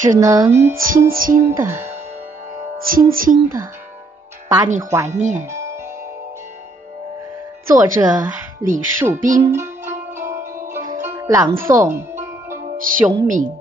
只能轻轻的、轻轻的把你怀念。作者：李树斌，朗诵：熊敏。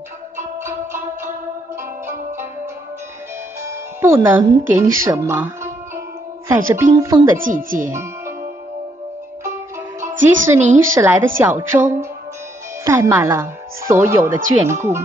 不能给你什么，在这冰封的季节。即使你驶来的小舟载满了所有的眷顾，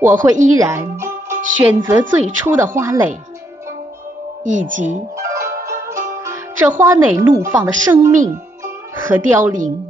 我会依然选择最初的花蕾，以及这花蕾怒放的生命和凋零。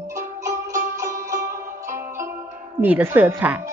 你的色彩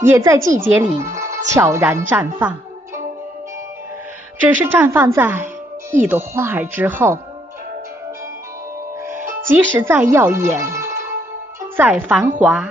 也在季节里。悄然绽放，只是绽放在一朵花儿之后。即使再耀眼、再繁华、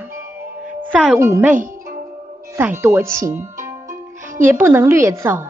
再妩媚、再多情，也不能掠走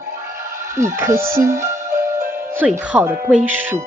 一颗心最好的归属。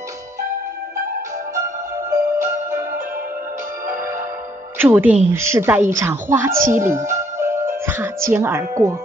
注定是在一场花期里擦肩而过。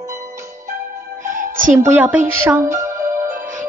请不要悲伤，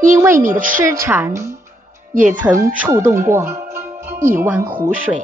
因为你的痴缠也曾触动过一湾湖水，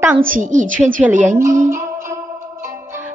荡起一圈圈涟漪。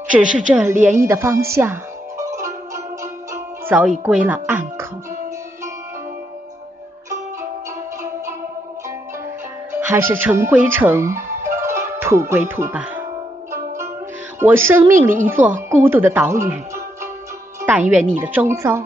只是这涟漪的方向早已归了岸口，还是尘归尘，土归土吧。我生命里一座孤独的岛屿。但愿你的周遭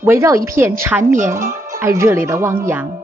围绕一片缠绵而热烈的汪洋，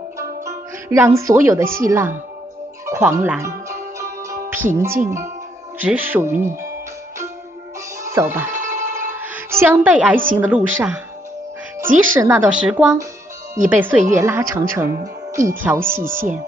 让所有的细浪狂澜，平静只属于你。走吧，相背而行的路上，即使那段时光已被岁月拉长成一条细线，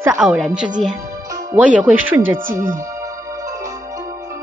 在偶然之间，我也会顺着记忆。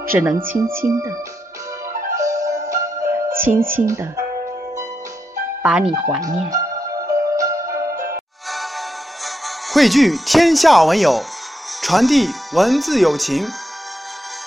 只能轻轻的、轻轻的把你怀念。汇聚天下文友，传递文字友情。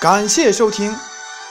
感谢收听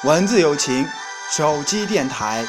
文字友情手机电台。